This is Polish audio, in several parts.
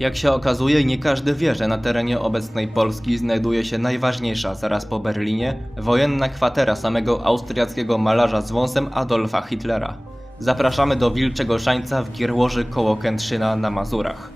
Jak się okazuje, nie każdy wie, że na terenie obecnej Polski znajduje się najważniejsza, zaraz po Berlinie, wojenna kwatera samego austriackiego malarza z wąsem Adolfa Hitlera. Zapraszamy do Wilczego Szańca w Gierłoży koło Kętrzyna na Mazurach.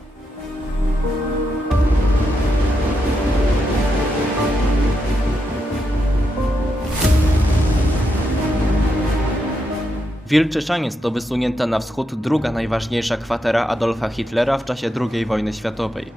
Wilczy Szaniec to wysunięta na wschód druga najważniejsza kwatera Adolfa Hitlera w czasie II wojny światowej.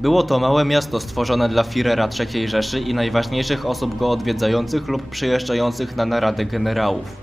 Było to małe miasto stworzone dla Führera III Rzeszy i najważniejszych osób go odwiedzających lub przyjeżdżających na narady generałów.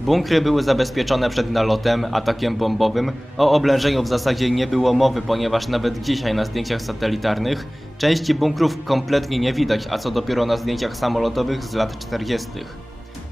Bunkry były zabezpieczone przed nalotem, atakiem bombowym. O oblężeniu w zasadzie nie było mowy, ponieważ nawet dzisiaj na zdjęciach satelitarnych części bunkrów kompletnie nie widać, a co dopiero na zdjęciach samolotowych z lat 40.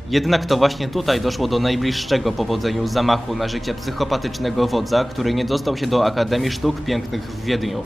Jednak to właśnie tutaj doszło do najbliższego powodzeniu zamachu na życie psychopatycznego wodza, który nie dostał się do Akademii Sztuk Pięknych w Wiedniu.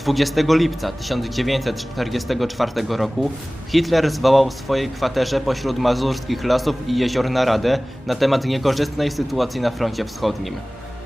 20 lipca 1944 roku Hitler zwołał w swojej kwaterze pośród mazurskich lasów i jezior naradę na temat niekorzystnej sytuacji na froncie wschodnim.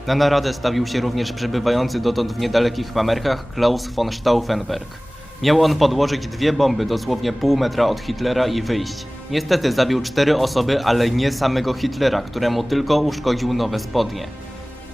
Na naradę stawił się również przebywający dotąd w niedalekich Mamerkach Klaus von Stauffenberg. Miał on podłożyć dwie bomby dosłownie pół metra od Hitlera i wyjść. Niestety zabił cztery osoby, ale nie samego Hitlera, któremu tylko uszkodził nowe spodnie.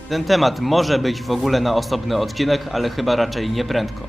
Ten temat może być w ogóle na osobny odcinek, ale chyba raczej nie prędko.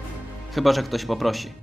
Chyba, że ktoś poprosi.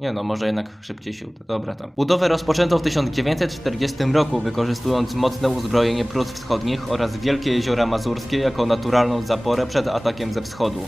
Nie no, może jednak szybciej się uda. Dobra tam. Budowę rozpoczęto w 1940 roku, wykorzystując mocne uzbrojenie Prus Wschodnich oraz Wielkie Jeziora Mazurskie jako naturalną zaporę przed atakiem ze wschodu.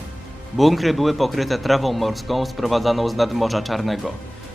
Bunkry były pokryte trawą morską sprowadzaną z nadmorza Czarnego.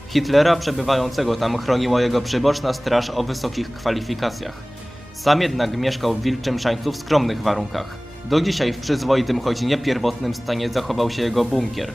Hitlera przebywającego tam chroniła jego przyboczna straż o wysokich kwalifikacjach. Sam jednak mieszkał w Wilczym Szańcu w skromnych warunkach. Do dzisiaj w przyzwoitym, choć nie pierwotnym stanie zachował się jego bunkier.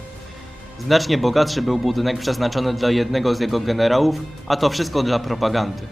Znacznie bogatszy był budynek przeznaczony dla jednego z jego generałów, a to wszystko dla propagandy.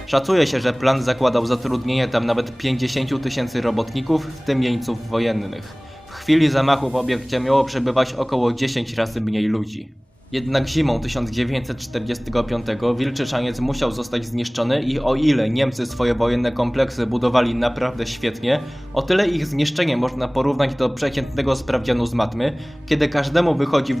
Szacuje się, że plan zakładał zatrudnienie tam nawet 50 tysięcy robotników, w tym jeńców wojennych. W chwili zamachu w obiekcie miało przebywać około 10 razy mniej ludzi. Jednak zimą 1945 Wilczy Szaniec musiał zostać zniszczony i o ile Niemcy swoje wojenne kompleksy budowali naprawdę świetnie, o tyle ich zniszczenie można porównać do przeciętnego sprawdzianu z matmy, kiedy każdemu wychodzi w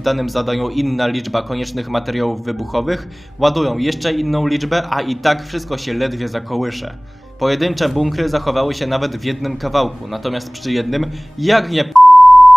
danym zadaniu inna liczba koniecznych materiałów wybuchowych, ładują jeszcze inną liczbę, a i tak wszystko się ledwie zakołysze. Pojedyncze bunkry zachowały się nawet w jednym kawałku, natomiast przy jednym, jak nie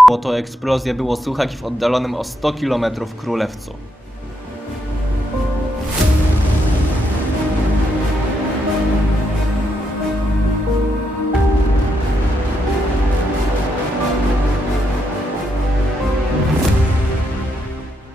bo to eksplozję było słychać w oddalonym o 100 km Królewcu.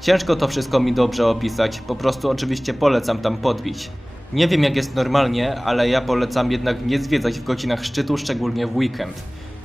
Ciężko to wszystko mi dobrze opisać, po prostu oczywiście polecam tam podbić. Nie wiem jak jest normalnie, ale ja polecam jednak nie zwiedzać w godzinach szczytu, szczególnie w weekend.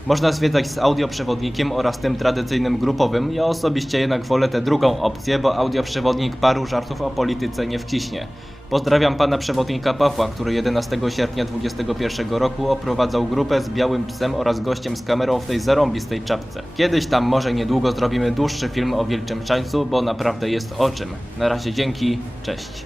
Można zwiedzać z audioprzewodnikiem oraz tym tradycyjnym grupowym. Ja osobiście jednak wolę tę drugą opcję, bo audioprzewodnik paru żartów o polityce nie wciśnie. Pozdrawiam pana przewodnika Pawła, który 11 sierpnia 2021 roku oprowadzał grupę z białym psem oraz gościem z kamerą w tej zarąbistej czapce. Kiedyś tam może niedługo zrobimy dłuższy film o Wilczym Czańcu, bo naprawdę jest o czym. Na razie dzięki, cześć.